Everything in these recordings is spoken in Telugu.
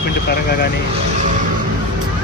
డెవలప్మెంట్ పరంగా కానీ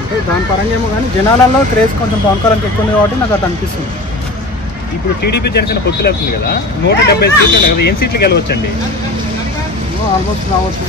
అంటే దాని పరంగా ఏమో కానీ జనాలలో క్రేజ్ కొంచెం పవన్ కళ్యాణ్కి ఎక్కువ ఉంది కాబట్టి నాకు అది అనిపిస్తుంది. ఇప్పుడు టీడీపీ జనసేన పొత్తులు అవుతుంది కదా నూట డెబ్బై సీట్లు కదా ఎన్ని సీట్లు గెలవచ్చండి? ఆల్మోస్ట్ రావచ్చు.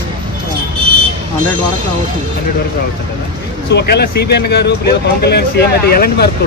హండ్రెడ్ వరకు రావచ్చు. హండ్రెడ్ వరకు రావచ్చు కదా సో ఒకవేళ సిబిఎన్ గారు లేదా పవన్ కళ్యాణ్ సీఎం అయితే ఎలాంటి మార్పు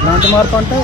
ఎలాంటి మార్పు అంటే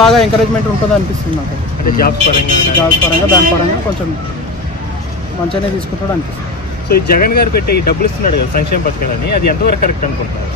బాగా ఎంకరేజ్మెంట్ ఉంటుంది అనిపిస్తుంది నాకు. అంటే జాబ్స్ పరంగా. జాబ్స్ పరంగా దాని పరంగా కొంచెం మంచిగానే తీసుకుంటాడు అనిపిస్తుంది. సో ఈ జగన్ గారు పెట్టే ఈ డబ్బులు ఇస్తున్నాడు కదా సంక్షేమ పథకాలని అది ఎంతవరకు కరెక్ట్ అనుకుంటున్నారు?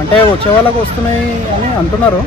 అంటే వచ్చే వాళ్ళకు వస్తున్నాయి అని అంటున్నారు.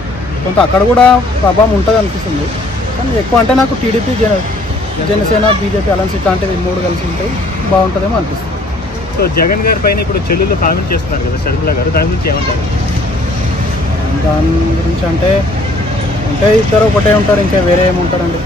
కొంత అక్కడ కూడా ప్రభావం ఉంటుంది అనిపిస్తుంది. కానీ ఎక్కువ అంటే నాకు టీడీపీ జన జనసేన బీజేపీ అలయన్స్ ఇట్లాంటివి మూడు కలిసి ఉంటాయి బాగుంటుందేమో అనిపిస్తుంది. సో జగన్ గారి పైన ఇప్పుడు చెల్లెలు కామెంట్ చేస్తున్నారు కదా షర్మిల గారు దాని గురించి ఏమంటారు? దాని గురించి అంటే అంటే ఇద్దరు ఒకటే ఉంటారు ఇంకా వేరే ఏముంటారండి?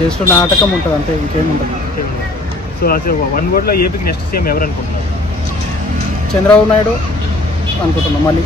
జస్ట్ నాటకం ఉంటుంది అంతే ఇంకేముంటుంది సో అసలు వన్ వర్డ్లో ఏపీకి నెక్స్ట్ సీఎం ఎవరు అనుకుంటున్నారు? చంద్రబాబు నాయుడు అనుకుంటున్నాం మళ్ళీ.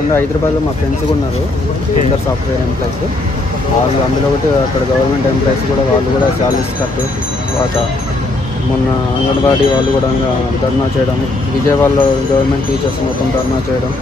ఉన్న హైదరాబాద్లో మా ఫ్రెండ్స్ కూడా ఉన్నారు. అందరు సాఫ్ట్వేర్ ఎంప్లాయీస్. వాళ్ళు అందులో ఒకటి అక్కడ గవర్నమెంట్ ఎంప్లాయీస్ కూడా వాళ్ళు కూడా శాలరీస్ కట్ తర్వాత మొన్న అంగన్వాడీ వాళ్ళు కూడా ధర్నా చేయడం విజయవాడలో గవర్నమెంట్ టీచర్స్ మొత్తం ధర్నా చేయడం.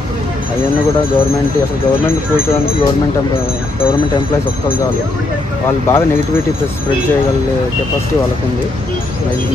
అవన్నీ కూడా గవర్నమెంట్ అసలు గవర్నమెంట్ కూర్చోడానికి గవర్నమెంట్ గవర్నమెంట్ ఎంప్లాయీస్ ఒక్కరు చాలు. వాళ్ళు బాగా నెగిటివిటీ స్ప్రెడ్ చేయగలిగే కెపాసిటీ వాళ్ళకు ఉంది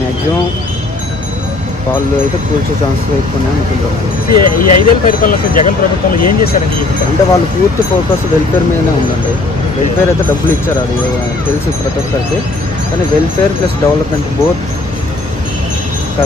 మ్యాక్సిమం వాళ్ళు అయితే కూర్చో ఛాన్సెస్ ఎక్కువ ఉన్నాయి అనుకుంటున్నాను ఈ ఐదేళ్ళ పరిపాలన అసలు జగన్ ప్రభుత్వంలో ఏం చేశారండి అంటే వాళ్ళు పూర్తి ఫోకస్ వెల్ఫేర్ మీదనే ఉందండి. వెల్ఫేర్ అయితే డబ్బులు ఇచ్చారు అది తెలుసు ప్రతి ఒక్కరికి. కానీ welfare plus development both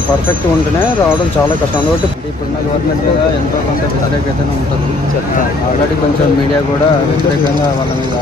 perfect ఉంటేనే రావడం చాలా కష్టం. కాబట్టి ఇప్పుడున్న గవర్నమెంట్ మీద ఎంతో కొంత వ్యతిరేకతనే ఉంటుంది. ఆల్రెడీ కొంచెం మీడియా కూడా వ్యతిరేకంగా వాళ్ళ మీద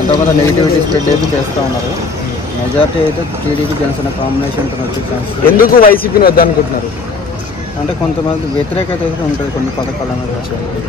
ఎంతో కొంత నెగిటివిటీ స్ప్రెడ్ అయితే చేస్తూ ఉన్నారు. మెజారిటీ అయితే టీడీపీ జనసేన కాంబినేషన్ వచ్చే ఛాన్స్ ఎందుకు వైసీపీని వద్దనుకుంటున్నారు? అంటే కొంతమంది వ్యతిరేకత అయితే ఉంటుంది కొన్ని పథకాల మీద.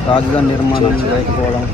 రాజధాని నిర్మాణం లేకపోవడం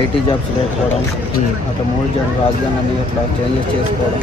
ఐటీ జాబ్స్ లేకపోవడం అట్లా మూడు జాబ్ రాజధాని ఇట్లా చేంజెస్ చేసుకోవడం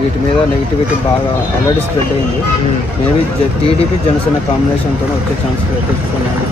వీటి మీద నెగిటివిటీ బాగా ఆల్రెడీ స్ప్రెడ్ అయింది. మేబీ టీడీపీ జనసేన కాంబినేషన్తో వచ్చే ఛాన్స్ తెచ్చుకున్నాను.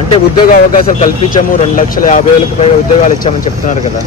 అంటే ఉద్యోగ అవకాశాలు కల్పించాము రెండు లక్షల యాభై వేలకు పైగా ఉద్యోగాలు ఇచ్చామని చెప్తున్నారు కదా.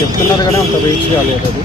చెప్తున్నారు కానీ అంత రీచ్ కాలేదు అది.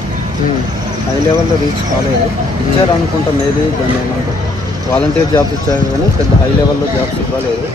హై లెవెల్లో రీచ్ కాలేదు. ఇచ్చారు అనుకుంటా మేబీ దాన్ని ఏమంటారు వాలంటీర్ జాబ్స్ ఇచ్చారు కానీ పెద్ద హై లెవెల్లో జాబ్స్ ఇవ్వలేదు.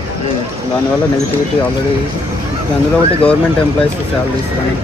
దానివల్ల నెగిటివిటీ ఆల్రెడీ అందులో ఒకటి గవర్నమెంట్ ఎంప్లాయీస్కి శాలరీస్ కానీ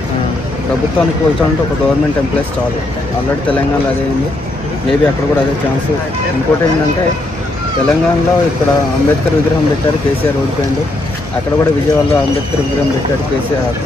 ప్రభుత్వానికి పోల్చాలంటే ఒక గవర్నమెంట్ ఎంప్లాయీస్ చాలు. ఆల్రెడీ తెలంగాణలో అదే ఉంది. మేబీ అక్కడ కూడా అదే ఛాన్స్ ఇంకోటి ఏంటంటే తెలంగాణలో ఇక్కడ అంబేద్కర్ విగ్రహం పెట్టారు కేసీఆర్ ఓడిపోయిండు. అక్కడ కూడా విజయవాడలో అంబేద్కర్ విగ్రహం పెట్టాడు కేసీఆర్.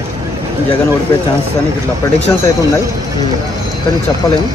జగన్ ఓడిపోయే ఛాన్సెస్ అని ఇట్లా ప్రొడిక్షన్స్ అయితే ఉన్నాయి. కానీ చెప్పలేము.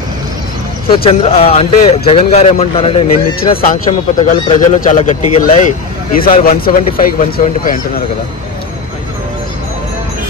సో చంద్ర అంటే జగన్ గారు ఏమంటున్నారంటే నేను ఇచ్చిన సంక్షేమ పథకాలు ప్రజలు చాలా గట్టిగా వెళ్ళాయి. ఈసారి one seventy five one seventy five అంటున్నారు కదా.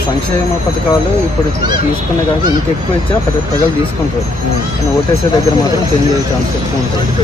సంక్షేమ పథకాలు ఇప్పుడు తీసుకునే కాక ఇంకెక్కువ ఇచ్చినా ప్ర- ప్రజలు తీసుకుంటారు. కానీ ఓటేసే దగ్గర మాత్రం చేంజ్ అయ్యే ఛాన్స్ ఎక్కువ ఉంటుంది.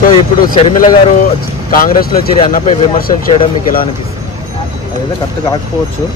సో ఇప్పుడు షర్మిల గారు కాంగ్రెస్లో చేరి అన్నపై విమర్శలు చేయడం మీకు ఎలా అనిపిస్తుంది? అదైతే కరెక్ట్ కాకపోవచ్చు.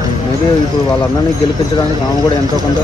మేబీ ఇప్పుడు వాళ్ళ అన్నని గెలిపించడానికి ఆమె కూడా ఎంతో కొంత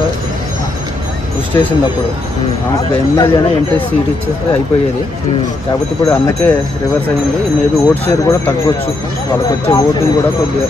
కృషి చేసింది అప్పుడు. ఆమెకు ఎమ్మెల్యేనే ఎంపీ సీట్ ఇచ్చేస్తే అయిపోయేది. కాకపోతే ఇప్పుడు అన్నకే రివర్స్ అయింది. మేబీ ఓట్ షేర్ కూడా తగ్గొచ్చు. వాళ్ళకి వచ్చే ఓటింగ్ కూడా కొద్దిగా.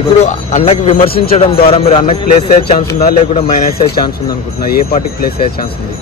ఇప్పుడు అన్నకి విమర్శించడం ద్వారా మీరు అన్నకి ప్లేస్ అయ్యే ఛాన్స్ ఉందా? లేకుంటే మైనస్ అయ్యే ఛాన్స్ ఉంది అనుకుంటున్నా? ఏ పార్టీకి ప్లేస్ అయ్యే ఛాన్స్ ఉంది?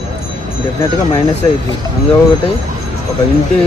డెఫినెట్గా మైనస్ అయింది అందులో ఒకటి ఒక ఇంటి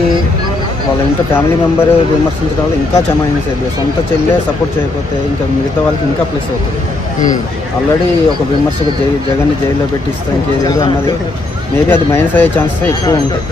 వాళ్ళ ఇంట్లో ఫ్యామిలీ మెంబర్ విమర్శించడం వల్ల ఇంకా మైనస్ అయింది సొంత చెల్లె సపోర్ట్ చేయకపోతే ఇంకా మిగతా వాళ్ళకి ఇంకా ప్లస్ అవుతుంది. ఆల్రెడీ ఒక విమర్శకు జై జగన్ని జైల్లో పెట్టిస్తా ఇంకేదేదో అన్నది. మేబీ అది మైనస్ అయ్యే ఛాన్సెస్ ఎక్కువ ఉంటాయి.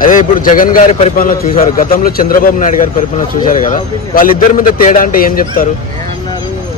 అదే ఇప్పుడు జగన్ గారి పరిపాలన చూశారు. గతంలో చంద్రబాబు నాయుడు గారి పరిపాలన చూశారు కదా. వాళ్ళిద్దరి మీద తేడా అంటే ఏం చెప్తారు?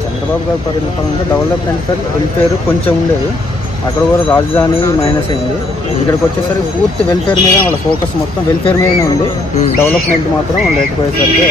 చంద్రబాబు గారి పరిపాలన అంటే డెవలప్మెంట్ వెల్ఫేర్ కొంచెం ఉండేది. అక్కడ కూడా రాజధాని మైనస్ అయింది. ఇక్కడికి వచ్చేసరికి పూర్తి వెల్ఫేర్ మీద వాళ్ళ ఫోకస్ మొత్తం వెల్ఫేర్ మీదనే ఉంది. డెవలప్మెంట్ మాత్రం లేకపోయేసరికి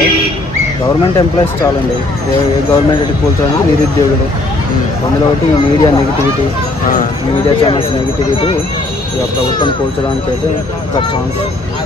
గవర్నమెంట్ ఎంప్లాయీస్ చాలండి. గవర్నమెంట్ కూల్చడానికి నిరుద్యోగులు. అందులో ఒకటి ఈ media negativity media channels negativity ఇక ప్రభుత్వం కూల్చడానికి అయితే ఒక ఛాన్స్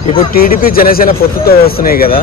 ఇప్పుడు టీడీపీ జనసేన పొత్తుతో వస్తున్నాయి కదా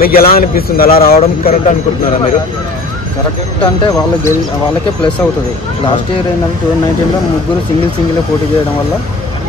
మీకు ఎలా అనిపిస్తుంది? అలా రావడం కరెక్ట్ అనుకుంటున్నారా మీరు? కరెక్ట్ అంటే వాళ్ళ గెల్ వాళ్ళకే ప్లస్ అవుతుంది. లాస్ట్ ఇయర్ ఏంటంటే టూ నైన్టీన్లో ముగ్గురు సింగిల్ సింగిల్ పోటీ చేయడం వల్ల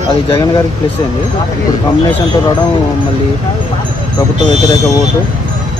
అది జగన్ గారికి ప్లస్ అయింది. ఇప్పుడు కాంబినేషన్తో రావడం మళ్ళీ ప్రభుత్వ వ్యతిరేక ఓటు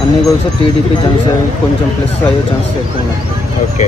అన్ని గోల్స్ టీడీపీ జనసేన కొంచెం ప్లస్ అయ్యే ఛాన్సెస్ ఎక్కువ ఉన్నాయి ఓకే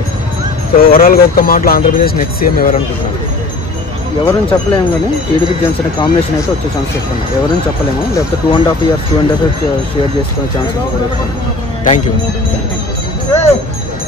సో ఓవరాల్గా ఒక్క మాటలో ఆంధ్రప్రదేశ్ నెక్స్ట్ సీఎం ఎవరు అనుకుంటున్నారు? ఎవరని చెప్పలేము కానీ టీడీపీ జనసేన కాంబినేషన్ అయితే వచ్చే ఛాన్స్ ఉన్నాయి ఎవరని చెప్పలేము. లేకపోతే two and half years two and half share చేసుకునే యూ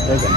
థ్యాంక్ యూ